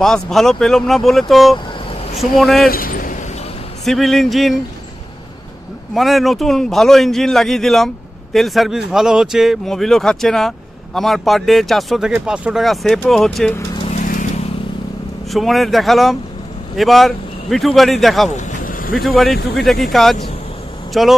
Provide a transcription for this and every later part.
বাস ভালো পেলাম না বলে তো সুমনের সিভিল ইঞ্জিন মানে নতুন ভালো ইঞ্জিন লাগিয়ে দিলাম। তেল সার্ভিস ভালো হচ্ছে, মোবিলও খাচ্ছে না। আমার পার ডে চারশো থেকে পাঁচশো টাকা সেভও হচ্ছে। সুমনের দেখালাম। এবার মিঠু গাড়ি দেখাবো। মিঠু গাড়ির টুকিটাকি কাজ। চলো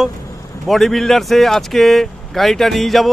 বডি বিল্ডার্সে আজকে গাড়িটা নিয়ে যাব।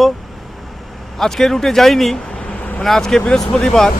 আজকে রুটে যাইনি মানে আজকে বৃহস্পতিবার,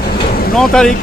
ন তারিখ।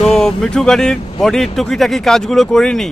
তো মিঠু গাড়ির বডির টুকিটাকি কাজগুলো করিনি।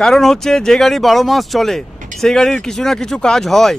কারণ হচ্ছে যে গাড়ি বারো মাস চলে, সেই গাড়ির কিছু না কিছু কাজ হয়।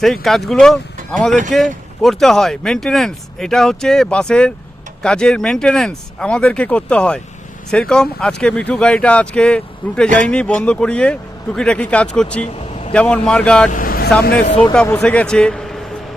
সেই কাজগুলো আমাদেরকে করতে হয়। মেনটেনেন্স এটা হচ্ছে বাসের কাজের মেনটেনেন্স আমাদেরকে করতে হয়। সেরকম আজকে মিঠু গাড়িটা আজকে রুটে যাইনি, বন্ধ করিয়ে টুকিটাকি কাজ করছি। যেমন মার্গাট সামনে শোটা বসে গেছে।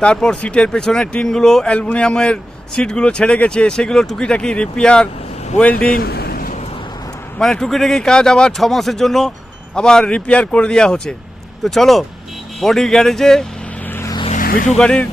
তারপর সিটের পেছনের টিনগুলো অ্যালুমিনিয়ামের সিটগুলো ছেড়ে গেছে, সেগুলো টুকিটাকি রিপেয়ার ওয়েল্ডিং মানে টুকিটাকি কাজ আবার ছ মাসের জন্য আবার রিপেয়ার করে দেওয়া হচ্ছে। তো চলো বডি গ্যারেজে মিঠু গাড়ির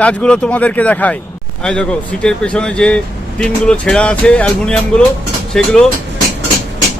কাজগুলো তোমাদেরকে দেখাই। এই দেখো সিটের পেছনে যে টিনগুলো ছেঁড়া আছে, অ্যালুমিনিয়ামগুলো, সেগুলো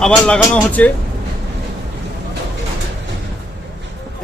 আবার লাগানো হচ্ছে।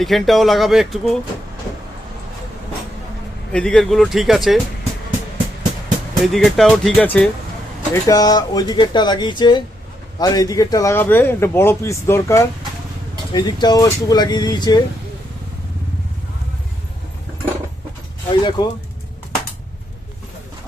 এইখানটাও লাগাবে একটুকু। এদিকেরগুলো ঠিক আছে। এই দিকেরটাও ঠিক আছে। এটা ওই দিকেরটা লাগিয়েছে, আর এই দিকেরটা লাগাবে, একটা বড় পিস দরকার। এই দিকটাও একটুকু লাগিয়ে দিয়েছে। এই দেখো।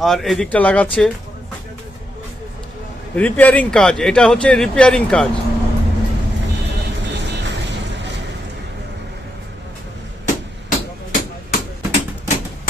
আর এই দিকটা লাগাচ্ছে। রিপেয়ারিং কাজ, এটা হচ্ছে রিপেয়ারিং কাজ।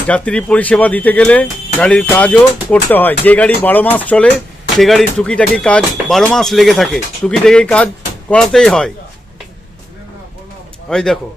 যাত্রী পরিষেবা দিতে গেলে গাড়ির কাজও করতে হয়। যে গাড়ি বারো মাস চলে, সে গাড়ির টুকিটাকি কাজ বারো মাস লেগে থাকে। টুকিটাকি কাজ করাতেই হয়। ওই দেখো।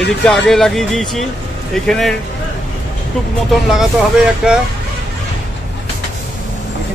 এদিকটা আগে লাগিয়ে দিয়েছি। এখানে টুক মতন লাগাতে হবে একটা।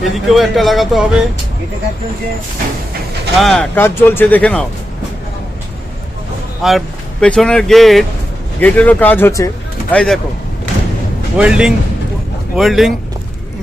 এদিকেও একটা লাগাতে হবে। হ্যাঁ কাজ চলছে, দেখে নাও। আর পেছনের গেট, গেটেরও কাজ হচ্ছে। এই দেখো ওয়েল্ডিং ওয়েল্ডিং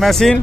মেশিন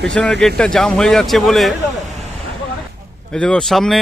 পেছনের গেটটা জাম হয়ে যাচ্ছে বলে। এই দেখো, সামনে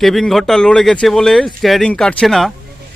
কেবিন ঘরটা লড়ে গেছে বলে স্টিয়ারিং কাটছে না।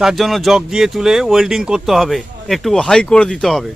তার জন্য জগ দিয়ে তুলে ওয়েল্ডিং করতে হবে। একটু হাই করে দিতে হবে।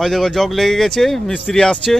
ওই দেখো, জগ লেগে গেছে, মিস্ত্রি আসছে।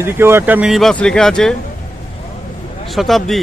এদিকেও একটা মিনি বাস লেখা আছে, শতাব্দী।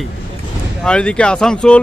আর এদিকে আসানসোল,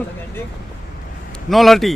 নলহাটি,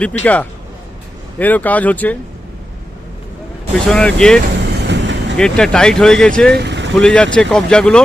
লিপিকা। এরও কাজ হচ্ছে। পিছনের গেট গেটটা টাইট হয়ে গেছে, খুলে যাচ্ছে কবজাগুলো।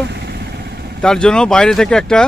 তার জন্য বাইরে থেকে একটা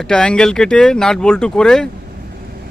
একটা অ্যাঙ্গেল কেটে নাট বল্টু করে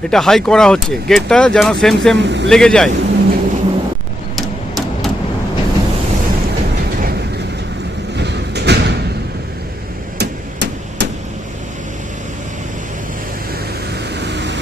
এটা হাই করা হচ্ছে। গেটটা যেন সেম সেম লেগে যায়।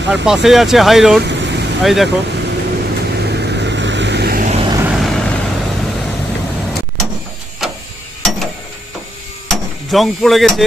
আর পাশেই আছে হাই রোড। এই দেখো। জং পড়ে গেছে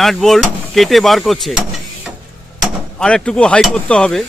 নাট বোল্ট। কেটে বার করছে। আর একটুকু হাই করতে হবে।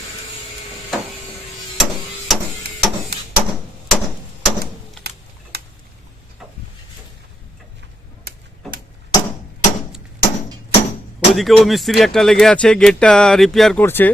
ওদিকেও মিস্ত্রি একটা লেগে আছে গেটটা রিপেয়ার করছে।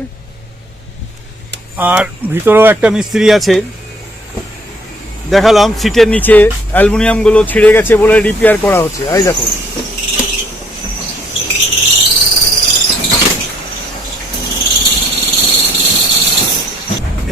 আর ভিতরেও একটা মিস্ত্রি আছে। দেখালাম, সিটের নিচে অ্যালুমিনিয়ামগুলো ছিঁড়ে গেছে বলে রিপেয়ার করা হচ্ছে। এই দেখো।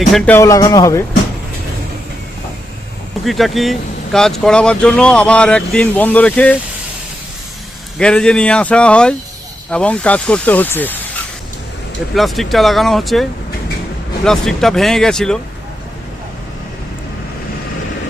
এখানটাও লাগানো হবে। টুকিটাকি কাজ করাবার জন্য আবার একদিন বন্ধ রেখে গ্যারেজে নিয়ে আসা হয় এবং কাজ করতে হচ্ছে। এই প্লাস্টিকটা লাগানো হচ্ছে। প্লাস্টিকটা ভেঙে গেছিল।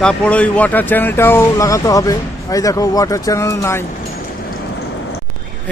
তারপর ওই ওয়াটার চ্যানেলটাও লাগাতে হবে। এই দেখো ওয়াটার চ্যানেল নাই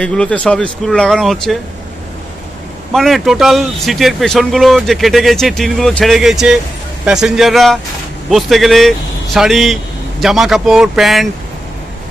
এইগুলোতে সব স্ক্রু লাগানো হচ্ছে। মানে টোটাল সিটের পেছনগুলো যে কেটে গেছে, টিনগুলো ছেড়ে গেছে প্যাসেঞ্জাররা বসতে গেলে শাড়ি জামা কাপড় প্যান্ট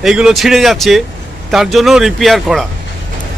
এইগুলো ছিঁড়ে যাচ্ছে, তার জন্য রিপেয়ার করা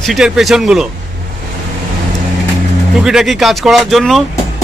সিটের পেছনগুলো। টুকিটাকি কাজ করার জন্য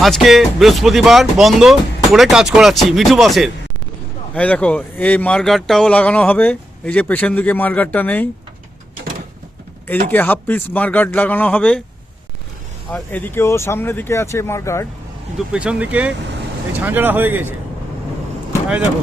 আজকে বৃহস্পতিবার বন্ধ করে কাজ করাচ্ছি মিঠু বাসের। এই দেখো, এই মার্গারটাও লাগানো হবে, এই যে পেছন দিকে মার্গারটা নেই, এদিকে হাফ পিস মার্গার্ড লাগানো হবে। আর এদিকেও সামনের দিকে আছে মার্গার্ড কিন্তু পেছন দিকে এই ঝাঁঝরা হয়ে গেছে। এই দেখো,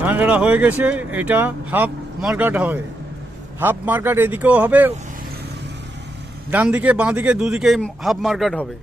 ঝাঁঝরা হয়ে গেছে, এটা হাফ মার্গার্ড হবে। হাফ মার্গার্ড এদিকেও হবে, ডান দিকে, বাঁ দিকে দুদিকে হাফ মার্গার্ড হবে।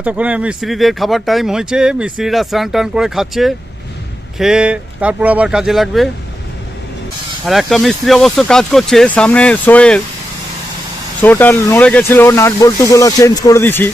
এতক্ষণে মিস্ত্রিদের খাবার টাইম হয়েছে, মিস্ত্রিরা স্নান টান করে খাচ্ছে, খেয়ে তারপর আবার কাজে লাগবে। আর একটা মিস্ত্রি অবশ্য কাজ করছে, সামনে শোয়ের। শোটা নড়ে গেছিল, নাট বল্টুগুলো চেঞ্জ করে দিছি।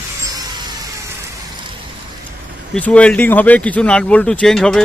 কিছু ওয়েল্ডিং হবে, কিছু নাট বল্টু চেঞ্জ হবে।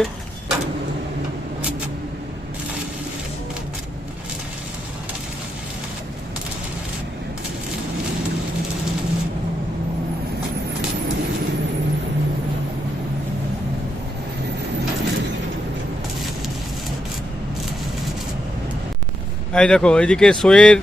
এই দেখো, এদিকে শোয়ের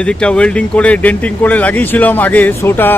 এদিকটা ওয়েল্ডিং করে ডেন্টিং করে লাগিয়েছিলাম আগে, শোটা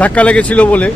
ধাক্কা লেগেছিল বলে।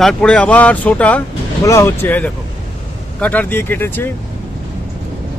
তারপরে আবার শোটা খোলা হচ্ছে, এই দেখো। কাটার দিয়ে কেটেছে,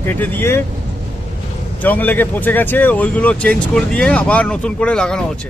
কেটে দিয়ে জং লেগে পচে গেছে, ওইগুলো চেঞ্জ করে দিয়ে আবার নতুন করে লাগানো হচ্ছে।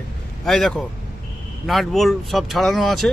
এই দেখো, নাট বোল সব ছাড়ানো আছে।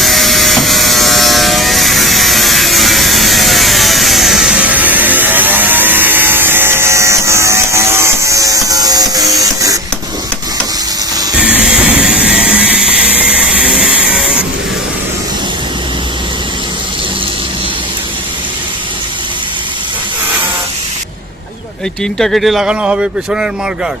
এই টিনটা কেটে লাগানো হবে, পেছনের মার্গার্ড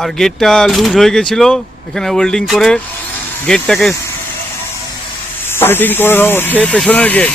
আর গেটটা লুজ হয়ে গেছিল, এখানে ওয়েল্ডিং করে গেটটাকে সেটিং করে দেওয়া হচ্ছে পেছনের গেট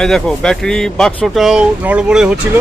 এই দেখো ব্যাটারি বাক্সটাও নড়বড়ে হচ্ছিল।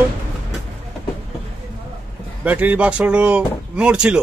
ব্যাটারি বাক্সটাও নড়ছিল।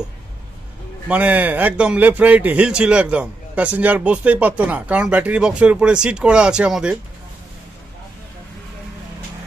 মানে একদম লেফট রাইট হিল ছিল একদম। প্যাসেঞ্জার বসতেই পারতো না, কারণ ব্যাটারি বক্সের উপরে সিট করা আছে আমাদের।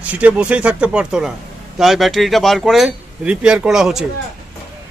সিটে বসেই থাকতে পারতো না। তাই ব্যাটারিটা বার করে রিপেয়ার করা হচ্ছে।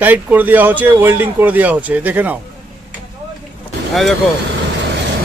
টাইট করে দেওয়া হচ্ছে ওয়েল্ডিং করে দেওয়া হচ্ছে। দেখে নাও। হ্যাঁ দেখো।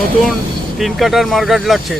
নতুন তিন কাটার মার্কাট লাগছে।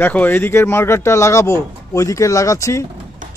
দেখো এদিকের মার্কারটা লাগাবো ওই দিকে লাগাচ্ছি।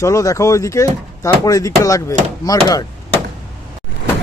চলো দেখো ওইদিকে, তারপর এদিকটা লাগবে মার্কার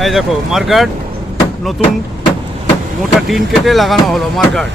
এই দেখো মার্কার নতুন মোটা টিন কেটে লাগানো হলো, মার্গার্ড।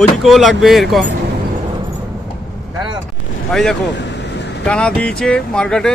ওইদিকেও লাগবে এরকম। এই দেখো, টানা দিয়েছে মার্কাটে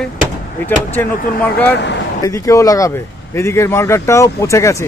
এটা হচ্ছে নতুন মার্কাট এদিকেও লাগাবে। এদিকের মার্কাটটাও পচে গেছে।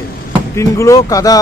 টিনগুলো কাদা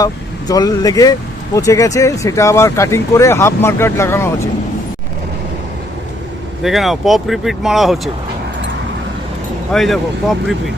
জল লেগে পচে গেছে, সেটা আবার কাটিং করে হাফ মার্কাট লাগানো হচ্ছে। দেখে নাও পপ রিপিট মারা হচ্ছে। এই দেখো পপ রিপিট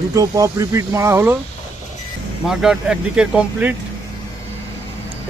দুটো পপ রিপিট মারা হলো। মার্কাট একদিকের কমপ্লিট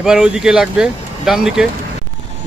এবার ওইদিকে লাগবে ডান দিকে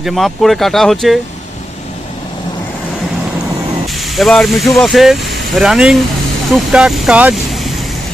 যে মাপ করে কাটা হচ্ছে। এবার মিঠু বাসের রানিং টুকটাক কাজ।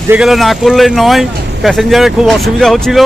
যেগুলো না করলে নয়, প্যাসেঞ্জারের খুব অসুবিধা হচ্ছিল।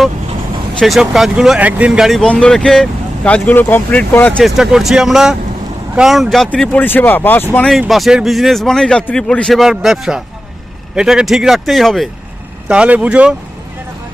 সেই সব কাজগুলো একদিন গাড়ি বন্ধ রেখে কাজগুলো কমপ্লিট করার চেষ্টা করছি আমরা। কারণ যাত্রী পরিষেবা, বাস মানেই, বাসের বিজনেস মানেই যাত্রী পরিষেবার ব্যবসা। এটাকে ঠিক রাখতেই হবে। তাহলে বুঝো,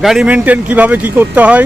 গাড়ি মেনটেন কীভাবে কি করতে হয়।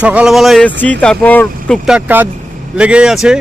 সকালবেলায় এসছি, তারপর টুকটাক কাজ লেগেই আছে।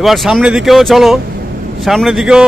এবার সামনে দিকেও চলো। সামনের দিকেও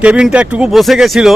কেবিনটা একটুকু বসে গেছিল।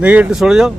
দেখি একটু সরে যাও।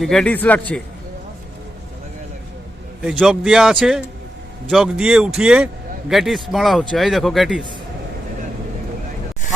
যে লাগছে। এই জগ দেওয়া আছে, জগ দিয়ে উঠিয়ে গ্যাটিস মারা হচ্ছে। এই দেখো গ্যাটিস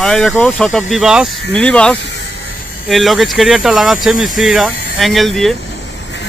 আর এই দেখো শতাব্দী বাস, মিনি বাস, এই লগেজ ক্যারিয়ারটা লাগাচ্ছে মিস্ত্রিরা অ্যাঙ্গেল দিয়ে।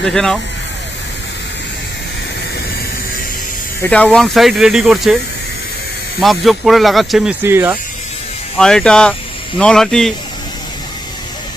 দেখে নাও। এটা ওয়ান সাইড রেডি করছে। মাপজোপ করে লাগাচ্ছে মিস্ত্রিরা। আর এটা নলহাটি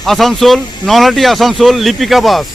আসানসোল, নলহাটি, আসানসোল, লিপিকা বাস।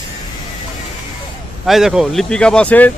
এই দেখো, লিপিকা বাসের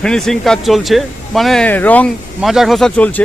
ফিনিশিং কাজ চলছে মানে রং মাজা ঘষা চলছে,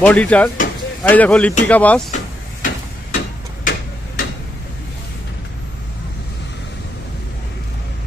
বডিটার। এই দেখো, লিপিকা বাস।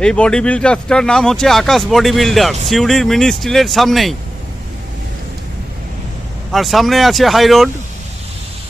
এই বডি বিল্ডারটার নাম হচ্ছে আকাশ বডি বিল্ডার সিউড়ির মিনি স্টিলের সামনেই। আর সামনে আছে হাই রোড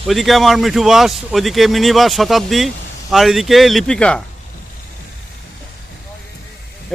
ওইদিকে আমার মিঠু বাস, ওইদিকে মিনি বাস শতাব্দী। আর এদিকে লিপিকা।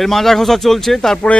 এর মাজা ঘষা চলছে, তারপরে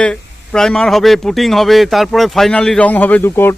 প্রাইমার হবে, পুটিং হবে, তারপরে ফাইনালি রং হবে দু কোট।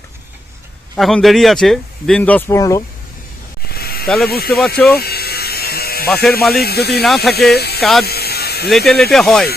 এখন দেরি আছে, দিন দশ পনেরো। তাহলে বুঝতে পারছ, বাসের মালিক যদি না থাকে, কাজ লেটে লেটে হয়।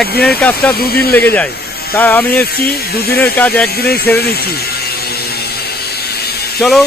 একদিনের কাজটা দুদিন লেগে যায়। তাই আমি এসছি, দুদিনের কাজ একদিনেই সেরে নিচ্ছি। চলো,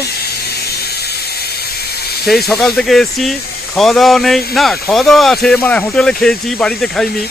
সেই সকাল থেকে এসছি। খাওয়া দাওয়া নেই। না খাওয়া দাওয়া আছে মানে হোটেলে খেয়েছি, বাড়িতে খাইনি,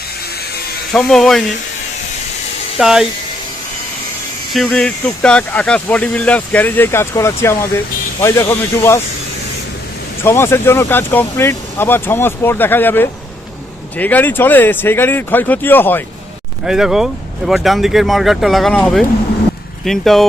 সম্ভব হয়নি। তাই শিউড়ির টুকটাক আকাশ বডি বিল্ডার্স গ্যারেজেই কাজ করাচ্ছি আমাদের। হয় দেখো মিঠু বাস। ছ মাসের জন্য কাজ কমপ্লিট, আবার ছ মাস পর দেখা যাবে। যে গাড়ি চলে, সেই গাড়ির ক্ষয়ক্ষতিও হয়। এই দেখো, এবার ডান দিকের মার্গারটা লাগানো হবে। তিনটাও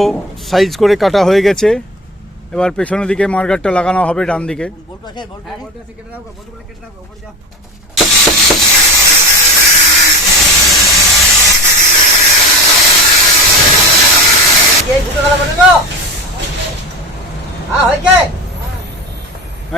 সাইজ করে কাটা হয়ে গেছে। এবার পেছনের দিকে মার্গারটা লাগানো হবে ডান দিকে।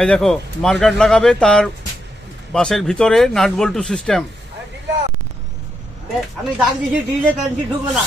এই দেখো, মার্গার লাগাবে তার বাসের ভিতরে নাট বল্টু সিস্টেম। আমি দাগ দিয়েছি ডিলে ঢুকবে না।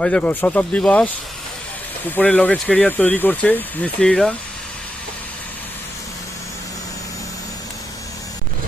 ওই দেখো, শতাব্দী বাস উপরে লগেজ ক্যারিয়ার তৈরি করছে মিস্ত্রিরা।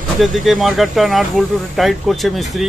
নিচের দিকে মার্কারটা, নাট বল্টু টাইট করছে মিস্ত্রি।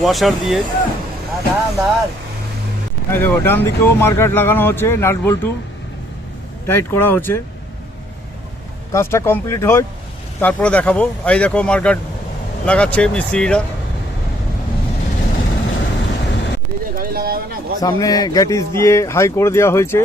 ওয়াশার দিয়ে। দাঁড়ান দেখো, ডান দিকেও মার্কার লাগানো হচ্ছে, নাট বল্টু টাইট করা হচ্ছে। কাজটা কমপ্লিট হয়, তারপরে দেখাবো। এই দেখো, মার্কার লাগাচ্ছে মিস্ত্রিরা। সামনে গ্যাটিস দিয়ে হাই করে দেওয়া হয়েছে।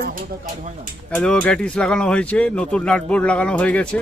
এই গ্যাটিস লাগানো হয়েছে, নতুন নাটবোর্ড লাগানো হয়ে গেছে।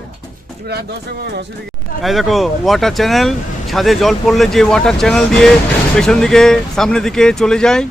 দেখো ওয়াটার চ্যানেল ছাদে জল পড়লে যে ওয়াটার চ্যানেল দিয়ে পেছন দিকে, সামনের দিকে চলে যায়,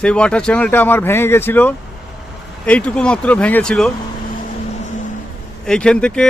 সেই ওয়াটার চ্যানেলটা আমার ভেঙে গেছিল। এইটুকু মাত্র ভেঙেছিল। এইখান থেকে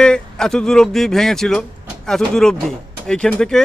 এত দূর অবধি ভেঙেছিল, এত দূর অবধি। এইখান থেকে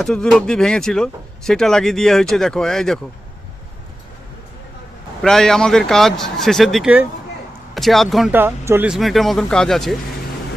এত দূর অবধি ভেঙেছিল, সেটা লাগিয়ে দিয়ে হয়েছে, দেখো, এই দেখো। প্রায় আমাদের কাজ শেষের দিকে, আছে আধ ঘণ্টা, চল্লিশ মিনিটের মতন কাজ আছে।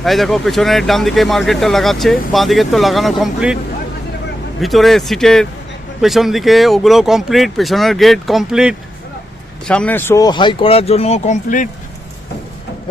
এই দেখো, পেছনের ডান দিকে মার্কেটটা লাগাচ্ছে, বাঁ দিকের তো লাগানো কমপ্লিট। ভিতরে সিটের পেছন দিকে ওগুলোও কমপ্লিট, পেছনের গেট কমপ্লিট। সামনে শো হাই করার জন্য কমপ্লিট।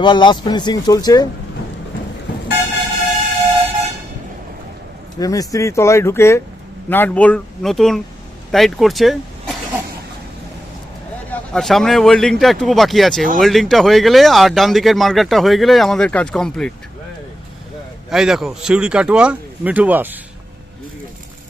এবার লাস্ট ফিনিশিং চলছে। যে মিস্ত্রি তলায় ঢুকে নাট বোল্ট নতুন টাইট করছে। আর সামনে ওয়েল্ডিংটা একটুকু বাকি আছে। ওয়েল্ডিংটা হয়ে গেলে আর ডান দিকের মার্কেটটা হয়ে গেলে আমাদের কাজ কমপ্লিট। এই দেখো, সিউড়ি কাটুয়া, মিঠু বাস।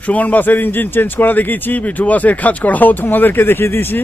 সুমন বাসের ইঞ্জিন চেঞ্জ করা দেখিয়েছি, মিঠু বাসের কাজ করাও তোমাদেরকে দেখিয়ে দিয়েছি।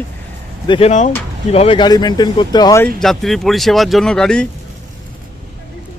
দেখে নাও কীভাবে গাড়ি মেনটেন করতে হয়, যাত্রী পরিষেবার জন্য গাড়ি।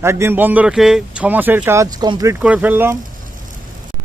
একদিন বন্ধ রেখে ছ মাসের কাজ কমপ্লিট করে ফেললাম।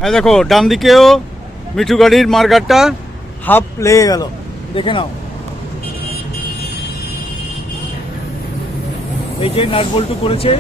এই দেখো, ডান দিকেও মিঠু গাড়ির মার্গারটা হাফ লেগে গেল। দেখে নাও। এই যে নাট বল্টু করেছে।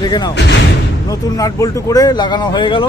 দেখে নাও। নতুন নাট বল্টু করে লাগানো হয়ে গেল।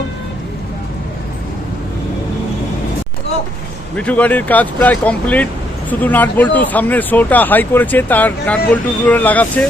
মিঠু গাড়ির কাজ প্রায় কমপ্লিট। শুধু নাট বল্টু সামনের শোটা হাই করেছে, তার নাট বল্টুগুলো লাগাচ্ছে।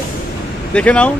দেখে নাও।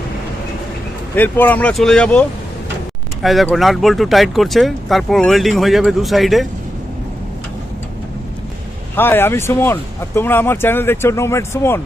এরপর আমরা চলে যাব। এই দেখো, নাট বল্টু টাইট করছে, তারপর ওয়েল্ডিং হয়ে যাবে দু সাইডে হাই আমি সুমন, আর তোমরা আমার চ্যানেল দেখছ নোমেট সুমন।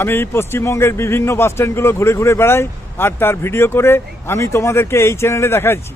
আমি পশ্চিমবঙ্গের বিভিন্ন বাস স্ট্যান্ডগুলো ঘুরে ঘুরে বেড়াই, আর তার ভিডিও করে আমি তোমাদেরকে এই চ্যানেলে দেখাচ্ছি।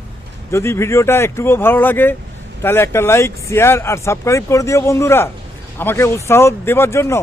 যদি ভিডিওটা একটুকুও ভালো লাগে, তাহলে একটা লাইক শেয়ার আর সাবস্ক্রাইব করে দিও বন্ধুরা। আমাকে উৎসাহ দেওয়ার জন্য,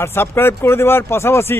আর সাবস্ক্রাইব করে দেওয়ার পাশাপাশি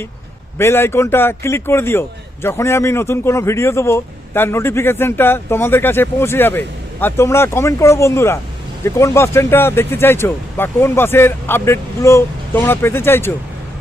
বেল আইকনটা ক্লিক করে দিও। যখনই আমি নতুন কোনো ভিডিও দেবো, তার নোটিফিকেশনটা তোমাদের কাছে পৌঁছে যাবে। আর তোমরা কমেন্ট করো বন্ধুরা, যে কোন বাস স্ট্যান্ডটা দেখতে চাইছো বা কোন বাসের আপডেটগুলো তোমরা পেতে চাইছো।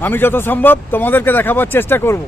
আমি যত সম্ভব তোমাদেরকে দেখাবার চেষ্টা করব।